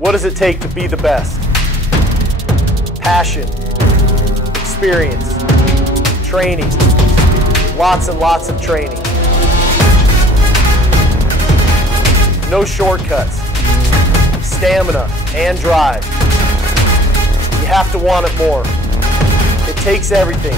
What does it take to be the best? Passion, experience, training, lots and lots of training. No shortcuts, stamina and drive. You have to want it more. It takes everything.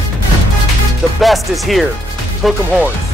The best is here. Hook 'em horns.